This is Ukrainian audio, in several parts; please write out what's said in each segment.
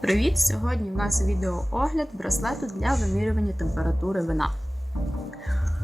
Привіт! Сьогодні в нас відеоогляд браслету для вимірювання температури вина.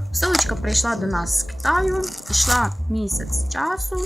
Посилочка прийшла до нас з Китаю, пішла місяць часу.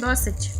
Досить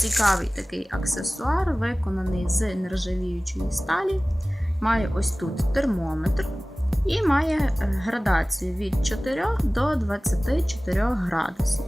цікавий такий аксесуар, виконаний з нержавіючої сталі. Має ось тут термометр і має е, градацію від 4 до 24 градусів.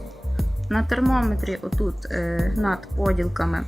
На термометрі, отут е, над поділками,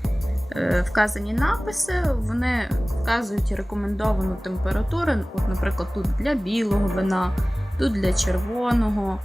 вказані написи, вони вказують рекомендовану температуру. От, наприклад, тут для білого вина, тут для червоного,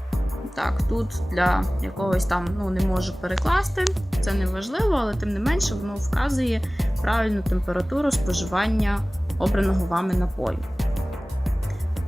так, тут для якогось там ну, не можу перекласти. Це не важливо, але тим не менше воно вказує правильну температуру споживання обраного вами напою.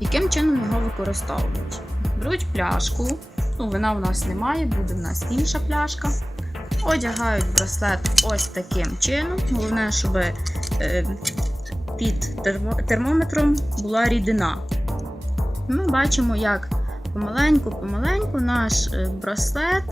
Яким чином його використовують? Беруть пляшку, ну, вина в нас немає, буде в нас інша пляшка. Одягають браслет ось таким чином. Головне, щоб е, під термометром була рідина. Ми бачимо, як помаленьку-помаленьку наш е, браслет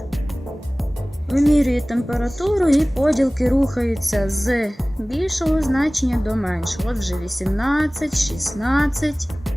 вимірює температуру і поділки рухаються з більшого значення до меншого. От вже 18, 16. –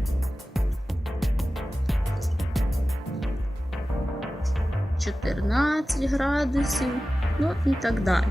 14 градусів, ну і так далі.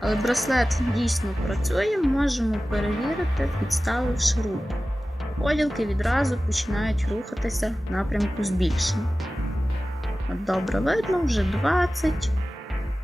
Але браслет дійсно працює, можемо перевірити, підставивши руку. Поділки відразу починають рухатися в напрямку збільшення. Добре видно, вже 20,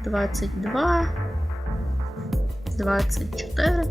22, 24,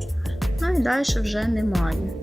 ну і далі вже немає.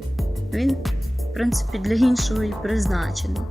Він, в принципі, для іншого і призначений.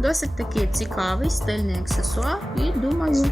Досить такий цікавий стильний аксесуар, і думаю,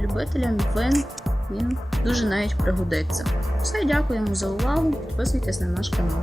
любителям вин він дуже навіть пригодиться. Все, дякуємо за увагу. Підписуйтесь на наш канал.